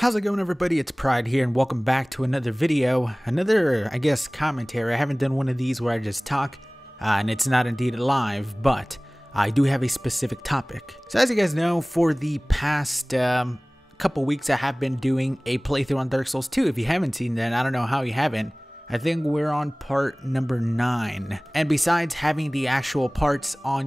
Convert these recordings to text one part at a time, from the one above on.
How's it going everybody? It's Prod here and welcome back to another video. Another, I guess, commentary. I haven't done one of these where I just talk, uh, and it's not indeed live, but I do have a specific topic. So as you guys know, for the past um, couple weeks I have been doing a playthrough on Dark Souls 2. If you haven't seen that, I don't know how you haven't. I think we're on part number 9. And besides having the actual parts on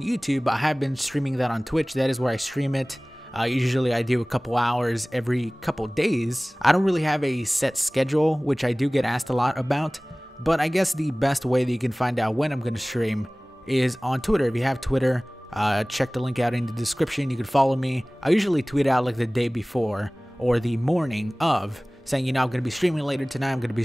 YouTube, I have been streaming that on Twitch. That is where I stream it. Uh, usually I do a couple hours every couple days. I don't really have a set schedule, which I do get asked a lot about. But I guess the best way that you can find out when I'm going to stream is on Twitter. If you have Twitter, uh, check the link out in the description. You can follow me. I usually tweet out like the day before or the morning of saying, you know, I'm going to be streaming later tonight, I'm going to be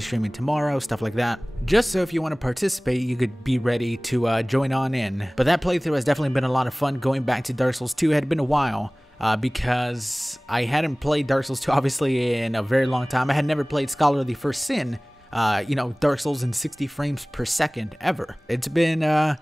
streaming tomorrow, stuff like that. Just so if you want to participate, you could be ready to uh, join on in. But that playthrough has definitely been a lot of fun going back to Dark Souls 2. It had been a while. Uh, because I hadn't played Dark Souls 2 obviously in a very long time. I had never played Scholar of the First Sin, uh, you know, Dark Souls in 60 frames per second ever. It's been uh,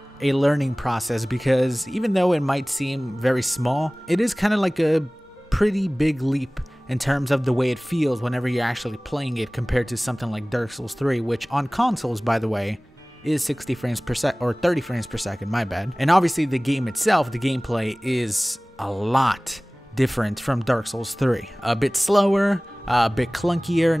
a learning process because even though it might seem very small, it is kind of like a pretty big leap in terms of the way it feels whenever you're actually playing it compared to something like Dark Souls 3, which on consoles, by the way, is 60 frames per second, or 30 frames per second, my bad. And obviously the game itself, the gameplay is a lot different from Dark Souls 3. A bit slower, a bit clunkier,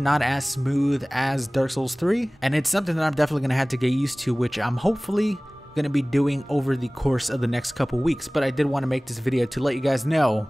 not as smooth as Dark Souls 3, and it's something that I'm definitely going to have to get used to, which I'm hopefully going to be doing over the course of the next couple weeks, but I did want to make this video to let you guys know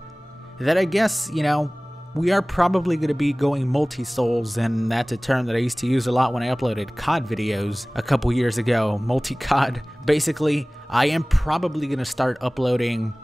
that I guess, you know, we are probably going to be going multi-souls, and that's a term that I used to use a lot when I uploaded COD videos a couple years ago, multi-COD. Basically, I am probably going to start uploading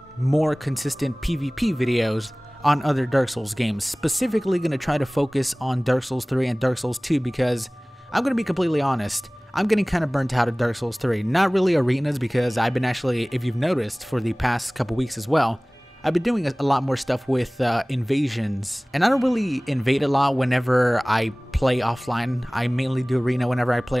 more consistent PvP videos on other Dark Souls games. Specifically going to try to focus on Dark Souls 3 and Dark Souls 2 because I'm going to be completely honest, I'm getting kind of burnt out of Dark Souls 3. Not really arenas because I've been actually, if you've noticed, for the past couple weeks as well, I've been doing a lot more stuff with uh, invasions. And I don't really invade a lot whenever I play offline. I mainly do arena whenever I play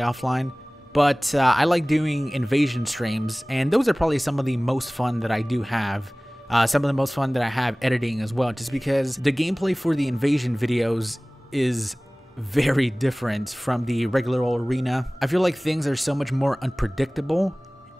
offline. But uh, I like doing invasion streams, and those are probably some of the most fun that I do have. Uh, some of the most fun that I have editing as well, just because the gameplay for the invasion videos is very different from the regular old arena. I feel like things are so much more unpredictable,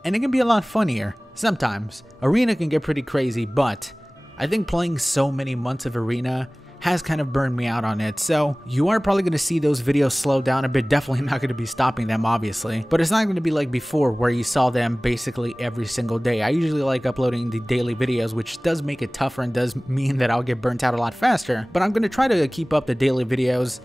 and it can be a lot funnier. Sometimes. Arena can get pretty crazy, but I think playing so many months of Arena has kind of burned me out on it. So you are probably going to see those videos slow down a bit. Definitely not going to be stopping them, obviously. But it's not going to be like before where you saw them basically every single day. I usually like uploading the daily videos, which does make it tougher and does mean that I'll get burnt out a lot faster. But I'm going to try to keep up the daily videos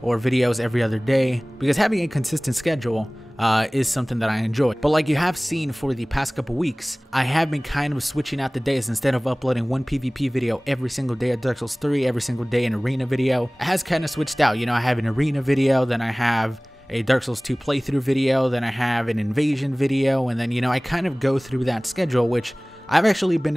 or videos every other day because having a consistent schedule uh, is something that I enjoy. But like you have seen for the past couple weeks, I have been kind of switching out the days instead of uploading one PvP video every single day of Dark Souls 3, every single day an arena video. It has kind of switched out. You know, I have an arena video, then I have a Dark Souls 2 playthrough video, then I have an invasion video, and then, you know, I kind of go through that schedule, which I've actually been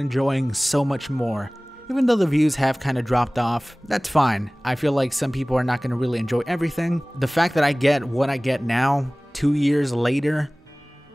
enjoying so much more. Even though the views have kind of dropped off, that's fine. I feel like some people are not going to really enjoy everything. The fact that I get what I get now two years later,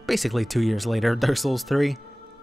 basically two years later, Dark Souls 3,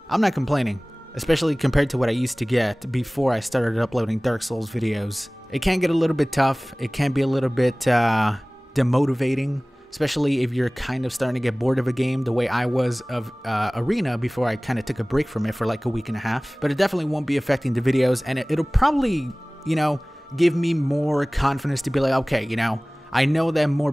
I'm not complaining, especially compared to what I used to get before I started uploading Dark Souls videos. It can get a little bit tough, it can be a little bit uh, demotivating, especially if you're kind of starting to get bored of a game the way I was of uh, Arena before I kind of took a break from it for like a week and a half. But it definitely won't be affecting the videos, and it, it'll probably, you know, give me more confidence to be like, okay, you know, I know that more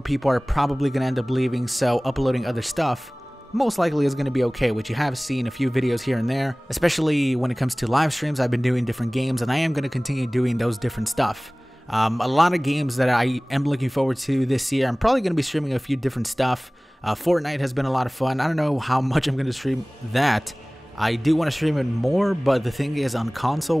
people are probably going to end up leaving, so uploading other stuff most likely is going to be okay, which you have seen a few videos here and there, especially when it comes to live streams. I've been doing different games, and I am going to continue doing those different stuff. Um, a lot of games that I am looking forward to this year. I'm probably going to be streaming a few different stuff. Uh, Fortnite has been a lot of fun. I don't know how much I'm going to stream that. I do want to stream it more, but the thing is on console,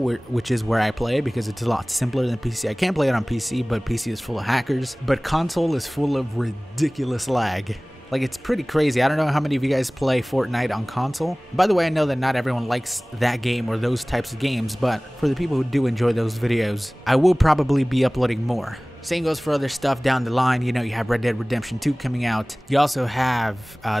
which is where I play because it's a lot simpler than PC. I can't play it on PC, but PC is full of hackers. But console is full of ridiculous lag. Like, it's pretty crazy. I don't know how many of you guys play Fortnite on console. By the way, I know that not everyone likes that game or those types of games, but for the people who do enjoy those videos, I will probably be uploading more. Same goes for other stuff down the line. You know, you have Red Dead Redemption 2 coming out. You also have uh,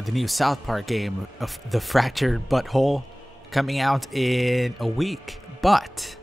the new South Park game, The Fractured But Whole, coming out in a week. But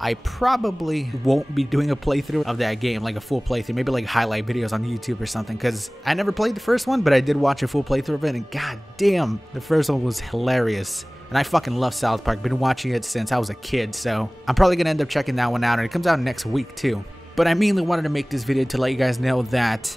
I probably won't be doing a playthrough of that game, like a full playthrough, maybe like highlight videos on YouTube or something, because I never played the first one, but I did watch a full playthrough of it, and god damn, the first one was hilarious. And I fucking love South Park, been watching it since I was a kid, so I'm probably gonna end up checking that one out, and it comes out next week too. But I mainly wanted to make this video to let you guys know that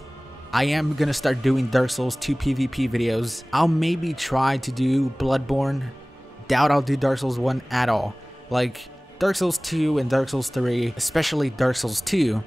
I am gonna start doing Dark Souls 2 PvP videos. I'll maybe try to do Bloodborne. Doubt I'll do Dark Souls 1 at all. Like, Dark Souls 2 and Dark Souls 3, especially Dark Souls 2,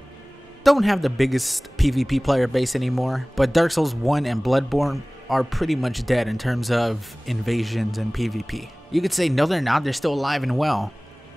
don't have the biggest PvP player base anymore, but Dark Souls 1 and Bloodborne are pretty much dead in terms of invasions and PvP. You could say, no they're not, they're still alive and well.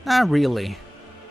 Not really.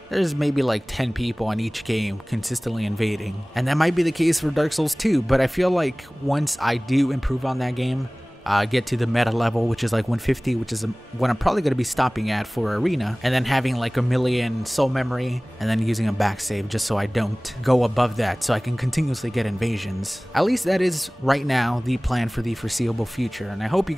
There's maybe like 10 people on each game consistently invading. And that might be the case for Dark Souls 2, but I feel like once I do improve on that game, uh, get to the meta level, which is like 150, which is what I'm probably going to be stopping at for Arena, and then having like a million soul memory, and then using a back save just so I don't go above that, so I can continuously get invasions. At least that is right now the plan for the foreseeable future, and I hope you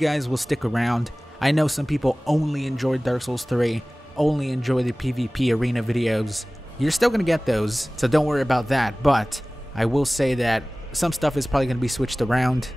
guys will stick around. I know some people only enjoyed Dark Souls 3, only enjoy the PvP arena videos. You're still going to get those, so don't worry about that, but I will say that some stuff is probably going to be switched around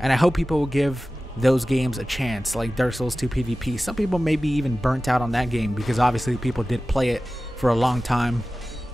and I hope people will give those games a chance, like Dark Souls 2 PvP. Some people may be even burnt out on that game because obviously people did play it for a long time.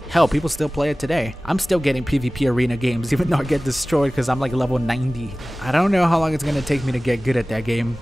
Hell, people still play it today. I'm still getting PvP arena games even though I get destroyed because I'm like level 90. I don't know how long it's going to take me to get good at that game.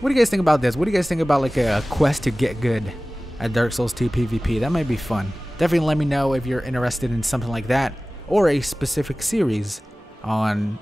What do you guys think about this? What do you guys think about like a quest to get good at Dark Souls 2 PvP? That might be fun. Definitely let me know if you're interested in something like that or a specific series on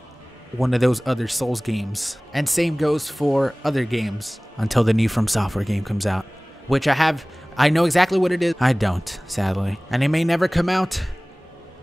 one of those other Souls games. And same goes for other games until the new From Software game comes out, which I have, I know exactly what it is. I don't, sadly. And it may never come out,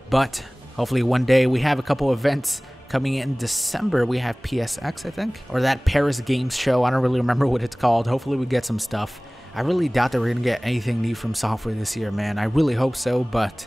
but hopefully one day we have a couple events coming in December. We have PSX, I think, or that Paris Games Show. I don't really remember what it's called. Hopefully we get some stuff. I really doubt that we're going to get anything new from software this year, man. I really hope so, but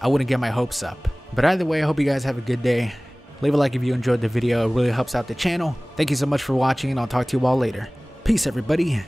I wouldn't get my hopes up. But either way, I hope you guys have a good day. Leave a like if you enjoyed the video. It really helps out the channel. Thank you so much for watching, and I'll talk to you all later. Peace, everybody.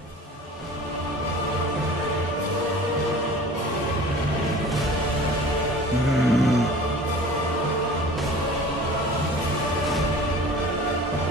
Mm.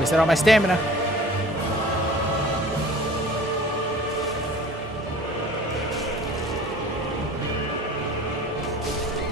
Wasted all my stamina.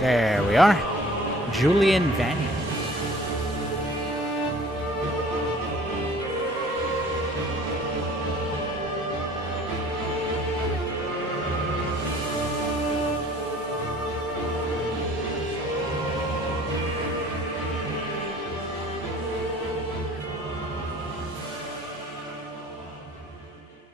There we are. Julian Vanny.